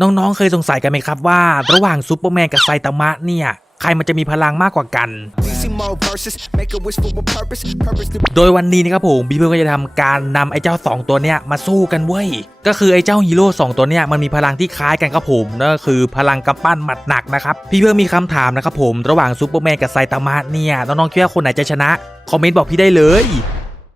น้องๆ เคยสงสัยกันไหมครับว่า ระหว่างซูเปอร์แมนกับไซตามะเนี่ย ใครมันจะมีพลังมากกว่ากัน DC more verses, make a wish for a purpose, purpose to โดยวันนี้นะครับผมบีเบิร์ก็จะทำการนำไอ้เจ้า 2 ตัวเนี้ยมาสู้กันเว้ย ก็คือไอ้เจ้าฮีโร่2ตัวเนี้ยมันมีพลังที่คล้ายกันครับผมนั่นก็คือพลังกำปั้นหมัดหนักนะครับพี่เบิร์มีคำถามนะครับผมระหว่างซูเปอร์แมนกับไซตามะเนี่ยน้องๆคิดว่าคนไหนจะชนะ คอมเมนต์บอกพี่ได้เลย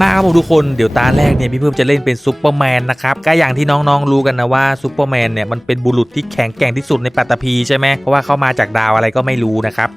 มาครับผมทุกคนเดี๋ยวตาแรกเนี่ยพี่เพิ่มจะเล่นเป็นซูเปอร์แมนนะครับก็อย่างที่น้องๆรู้กันนะว่าซูเปอร์แมนเนี่ยมันเป็นบุรุษที่แข็งแกร่งที่สุดในปัตตภีใช่ไหมเพราะว่าเขามาจากดาวอะไรก็ไม่รู้นะครับ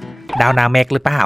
ดาวนาแม็กหรือเปล่า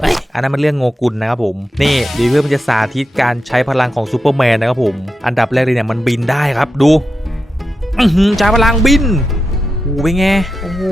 เอ้ยอันนั้นมันเรื่องโงกุลนะครับผม นี่ดีเพื่อนมันจะสาธิตการใช้พลังของซูเปอร์แมนนะครับผม อันดับแรกเลยเนี่ยมันบินได้ครับดูอื้อใช้พลังบินโอ้เป็นไง โอ้โห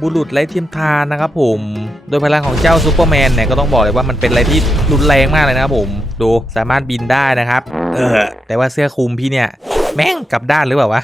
บุรุษไร้เทียมทานนะครับผม โดยพลังของเจ้าซูเปอร์แมนเนี่ยก็ต้องบอกเลยว่ามันเป็นอะไรที่รุนแรงมากเลยนะครับผมดูสามารถบินได้นะครับเออแต่ว่าเสื้อคลุมพี่เนี่ยแม่งกลับด้านหรือเปล่าวะ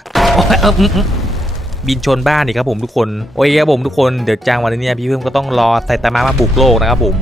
บินชนบ้านอีกครับผมทุกคนโอ้ยครับผมทุกคนเดี๋ยวจ้างวันนี้พี่เพิ่มก็ต้องรอไซตามะมาบุกโลกนะครับผม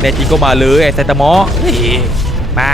แน่จริงก็มาเลยไอ้ไซตามะมา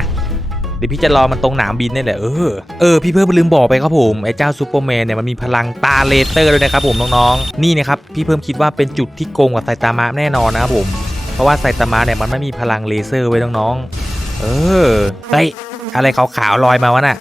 เดี๋ยวพี่จะรอมันตรงหนามบินนี่แหละเออเออพี่เพิ่มลืมบอกไปครับผมไอ้เจ้าซูเปอร์แมนเนี่ยมันมีพลังตาเลเซอร์ด้วยนะครับผมน้องๆนี่นะครับพี่เพิ่มคิดว่าเป็นจุดที่โกงกับไซตามะแน่นอนนะครับผม เพราะว่าไซตามะเนี่ยมันไม่มีพลังเลเซอร์ไว้น้องๆเออเฮ้ยอะไรขาวๆลอยมาวะน่ะ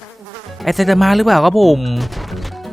ไอไซตามะหรือเปล่าครับผม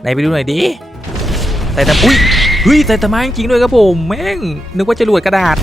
ไหนไปดูหน่อยดิไซตามะอุ้ยเฮ้ยไซตามะจริงด้วยครับผมแม่งนึกว่าจะรวดกระดาษ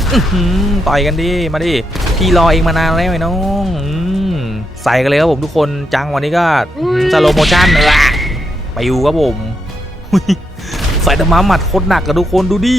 ต่อยกันดิมาดิพี่รอเองมานานแล้วไอ้น้องอื ใส่กันเลยครับผมทุกคนจังวันนี้ก็สโลโมชั่นเออไปอยู่ครับผมอุ๊ยใส่ตะม้าหมัดโคตรหนักกับทุกคนดูดิ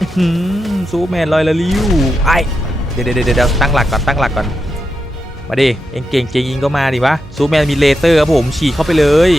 อื้อหือซูเปอร์แมนลอยละลิ้วไอเดี๋ยวเดี๋ยวเดี๋ยวตั้งหลักก่อนตั้งหลักก่อนมาดิเองเก่งจริงๆก็มาดิวะซูเปอร์แมนมีเลเซอร์ครับผมฉีกเข้าไปเลย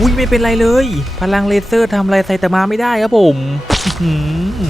อุ้ยไม่เป็นไรเลย พลังเลเซอร์ทำอะไรใส่ตะม้าไม่ได้ครับผมอื้อหือ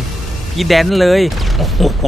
พี่แดนเลยโอ้โห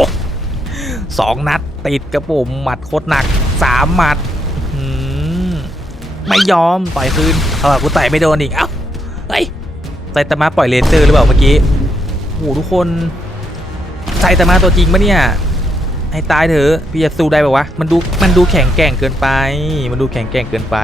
สองนัด ติดกระผมหมัดโคตรหนักสามหมัดไม่ยอมต่อยคืนเอาล่ะกูต่อยไม่โดนอีก เอ้าเฮ้ยไซตามะปล่อยเลเซอร์หรือเปล่าเมื่อกี้โหทุกคนไซตามะตัวจริงปะเนี่ยให้ตายเถอะพี่จะสู้ได้ปะวะมันดูมันดูแข็งแกร่งเกินไป มันดูแข็งแกร่งเกินไป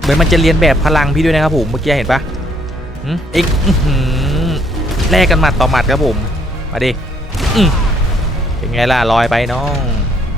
เหมือนมันจะเรียนแบบพลังพี่ด้วยนะครับผมเมื่อกี้เห็นปะเอ็งอื้อหือแลกกันหมัดต่อหมัดครับผมมาดิอืม เป็นไงล่ะลอยไปน้อง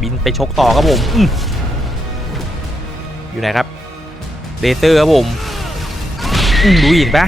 บินไปชกต่อครับผมออยู่ไหนครับเลเซอร์ครับผมดูหินปะ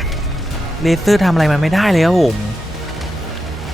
เลเซอร์ทำอะไรมันไม่ได้เลยครับผม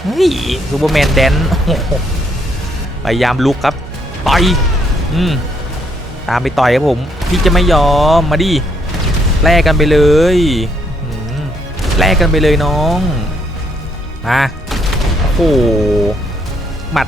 เฮ้ยซูเปอร์แมนแดนพยายามลุกครับต่อยอืมตามไปต่อยครับผมพี่จะไม่ยอมมาดิแลกกันไปเลยแลกกันไปเลยน้องมาโอ้โห หมัด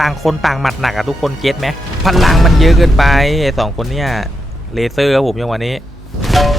ต่างคนต่างหมัดหนักอะทุกคนเก็ตไหมพลังมันเยอะเกินไปไอสองคนเนี่ยเลเซอร์ครับผมจังวะนี้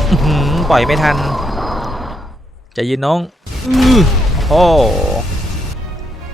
อื้อหือปล่อยไม่ทันจะยินน้องโอ้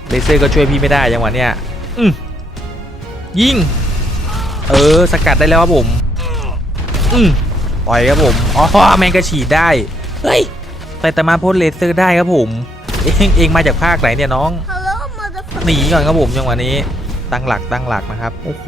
เลเซอร์ก็ช่วยพี่ไม่ได้จังหวะเนี้ยยิงเออสกัดได้แล้วครับผมอืมปล่อยครับผมอ๋อแมงกระฉีดได้เฮ้ยไซตามาพ่นเลเซอร์ได้ครับผม เองเองมาจากภาคไหนเนี่ยน้อง หนีก่อนครับผมจังหวะนี้ตั้งหลักตั้งหลักนะครับโอ้โห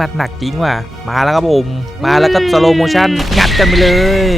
มัดหนักจริงว่ะมาแล้วครับผมมาแล้วก็สโลโมชั่นงัดกันไปเลย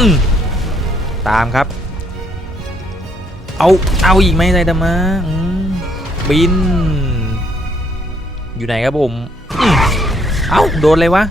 อืตามครับ เอาเอาอีกไหมไซตามะบิน อยู่ไหนครับผมอมเอ้าโดนเลยวะ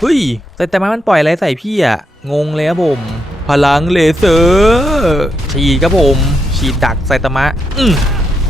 เฮ้ยไซตามะมันปล่อยอะไรใส่พี่อะงงเลยครับผม พลังเลเซอร์ฉีดครับผมฉีดดักไซตามะอืม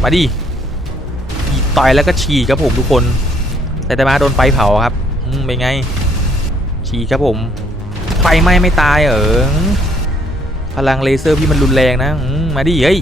มาดิ ต่อยแล้วก็ฉีดครับผมทุกคน แต่ตามาโดนไฟเผาครับอืมเป็นไง ฉีดครับผม ไฟไหม้ไม่ตายเหรอพลังเลเซอร์พี่มันรุนแรงนะอืมมาดิเฮ้ย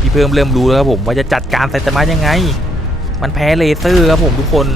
พี่เพิ่มเริ่มรู้แล้วครับผมว่าจะจัดการไซตามะยังไง มันแพ้เลเซอร์ครับผมทุกคน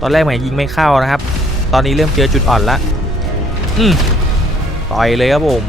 ตอนแรกเหมือนยิงไม่เข้านะครับ ตอนนี้เริ่มเจอจุดอ่อนละอืมต่อยเลยครับผม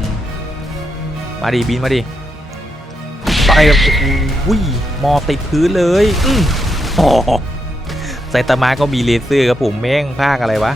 มาดิบินมาดิ ต่อยแบบโอ้โหมอติดพื้นเลยอืมอ้โหไซตามะก็มีเลเซอร์ครับผมแม่งภาคอะไรวะ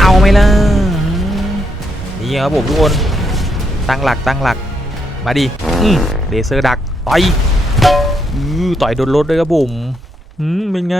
เอาไหมล่ะ นี่ครับผมทุกคน ตั้งหลักตั้งหลัก มาดิอืมเลเซอร์ดักต่อยอือต่อยโดนรถด้วยครับผมอืมเป็นไง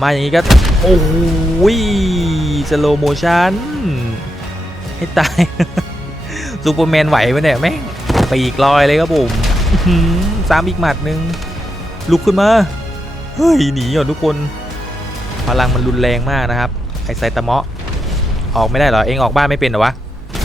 มาอย่างนี้ก็ โอ้โหสโลโมชันให้ตายซูเปอร์แมนไหวปะเนี่ยแม่งปีกลอยเลยครับผม อื้อหือซ้ำอีกหมัดหนึ่งลุกขึ้นมา เฮ้ย หนีก่อทุกคน พลังมันรุนแรงมากนะครับ ไอไซตามะออกไม่ได้เหรอ เองออกบ้านไม่เป็นเหรอวะ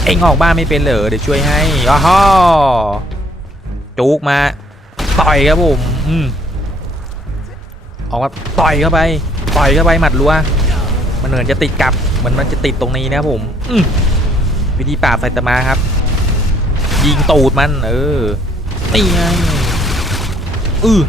เองออกบ้านไม่เป็นเหรอ เดี๋ยวช่วยให้อ้าวจุกมา ต่อยครับผมอืมออกมาต่อยเข้าไป ต่อยเข้าไปหมัดรัว มันเหมือนจะติดกับเหมือนมันจะติดตรงนี้นะผมอืมวิธีปราบไซตามะครับ ยิงตูดมัน เออ นี่ไงอือ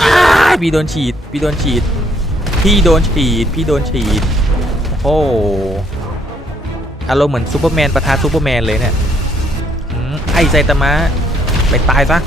อพี่โดนฉีด พี่โดนฉีด พี่โดนฉีด พี่โดนฉีด โอ้อารมณ์เหมือนซูเปอร์แมนประทาซูเปอร์แมนเลยเนี่ยไอ้ไซตามะไปตายซะ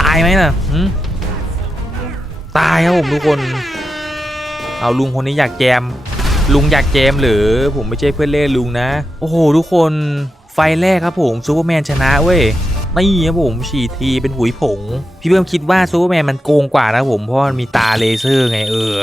ตายไหมน่ะตายครับผมทุกคน เอาลุงคนนี้อยากแจม ลุงอยากแจมหรือผมไม่ใช่เพื่อนเล่นลุงนะ โอ้โหทุกคน ไฟแรกครับผมซูเปอร์แมนชนะเว้ยนี่ครับผมฉีดทีเป็นหุยผง พี่เพิ่มคิดว่าซูเปอร์แมนมันโกงกว่านะผมเพราะมันมีตาเลเซอร์ไงเออ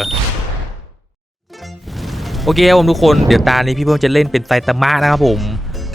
โอเคครับผมทุกคนเดี๋ยวตานี้พี่เพิ่มจะเล่นเป็นไซตามะนะครับผม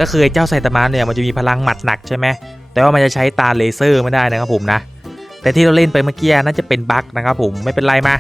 ก็คือเจ้าไซตามะเนี่ยมันจะมีพลังหมัดหนักใช่ไหมแต่ว่ามันจะใช้ตาเลเซอร์ไม่ได้นะครับผมนะ แต่ที่เราเล่นไปเมื่อกี้น่าจะเป็นบั๊กนะครับผมไม่เป็นไรมา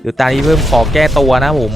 เดี๋ยวตานี้เพิ่มขอแก้ตัวนะผม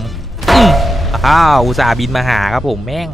อ้าวอุตส่าห์บินมาหาครับผมแม่ง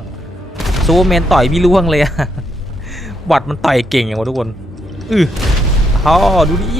ซูเปอร์แมนต่อยพี่ล่วงเลยอะบอดมันต่อยเก่งอย่างวะทุกคนอืออ๋อดูดิ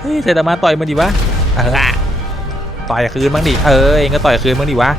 เฮ้ยไซตามะต่อยมาดิวะเออต่อยคืนบ้างดิเออเองก็ต่อยคืนบ้างดิวะ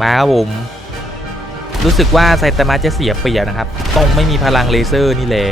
มาครับผมรู้สึกว่าไซตามะจะเสียเปรียบนะครับตรงไม่มีพลังเลเซอร์นี่แหละ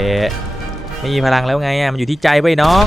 ไม่มีพลังแล้วไงอะมันอยู่ที่ใจไว้ยน้อง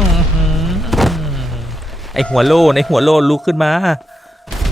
ไอหัวโลนไอหัวโลนลุกขึ้นมา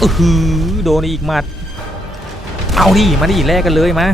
อือหือโดนอีกหมัด เอาดิมาดิแลกกันเลยมา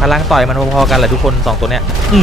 พลังต่อยมันพอๆกันแหละทุกคนสองตัวเนี้ยอื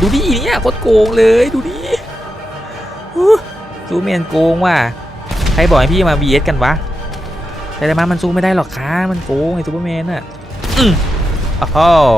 ดูดิเนี่ยโคตรโกงเลยดูดิซูเมนโกงว่ะใครบอกให้พี่มา VS กันวะแต่แต่มามันสู้ไม่ได้หรอกค่ะมันโกงไอซูเปอร์แมนอะอืมอ้าว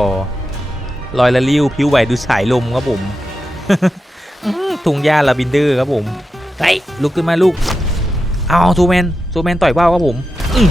ลอยละลิ้วผิวไหวดูสายลมครับผมอื้อถุงยาลาบินเดอร์ครับผมไอ้ลุกขึ้นมาลูก เอาซูแมนซูแมนต่อยเบ้าครับผมอื้อ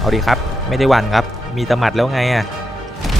เอาดีครับ ไม่ได้หวันครับ มีตะหมัดแล้วไงอะ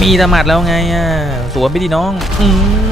มีตะหมัดแล้วไงอะ สวนไปดิน้อง อื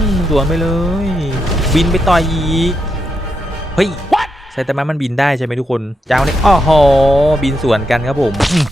มสวนไปเลย บินไปต่อยอีก เฮ้ยไซตามะมันบินได้ใช่ไหมทุกคน เจ้านี่อ้อหอบินสวนกันครับผมอื้อ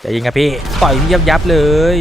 ใจเย็นครับพี่ต่อยพี่ยับยับๆเลย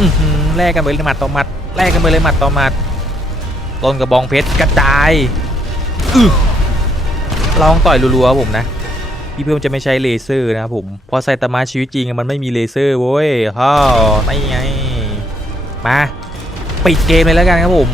อื้อหือแลกกันไปเลยหมัดต่อหมัดแลกกันไปเลยหมัดต่อหมัดต้นกระบองเพชรกระจายอื้อลองต่อยรัวๆครับผมนะ พี่เพิ่มจะไม่ใช้เลเซอร์นะครับผมเพราะไซตามะชีวิตจริงมันไม่มีเลเซอร์เว้ยฮ่าไม่ไงมาปิดเกมเลยแล้วกันครับผม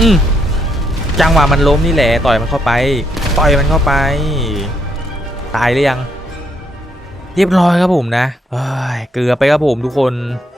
อืมจังหวะมันล้มนี่แหละ ต่อยมันเข้าไป ต่อยมันเข้าไป ตายหรือยัง เรียบร้อยครับผมนะเกลือไปครับผมทุกคน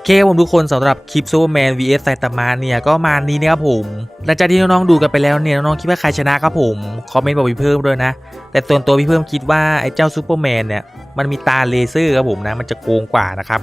เคผมทุกคนสำหรับคลิปซูเปอร์แมน vs ไซตามะเนี่ยก็มานี้นะครับผมหลังจากที่น้องๆดูกันไปแล้วเนี่ยน้องๆคิดว่าใครชนะครับผมคอมเมนต์บอกพี่เพิ่มด้วยนะ แต่ส่วนตัวพี่เพิ่มคิดว่าไอ้เจ้าซูเปอร์แมนเนี่ยมันมีตาเลเซอร์ครับผมนะมันจะโกงกว่านะครับ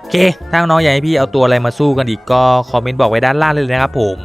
โอเคถ้าน้องอยากให้พี่เอาตัวอะไรมาสู้กันอีกก็คอมเมนต์บอกไว้ด้านล่างเลยนะครับผม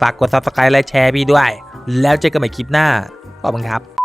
ฝากกด subscribe และแชร์พี่ด้วย แล้วเจอกันใหม่คลิปหน้าขอบคุณครับ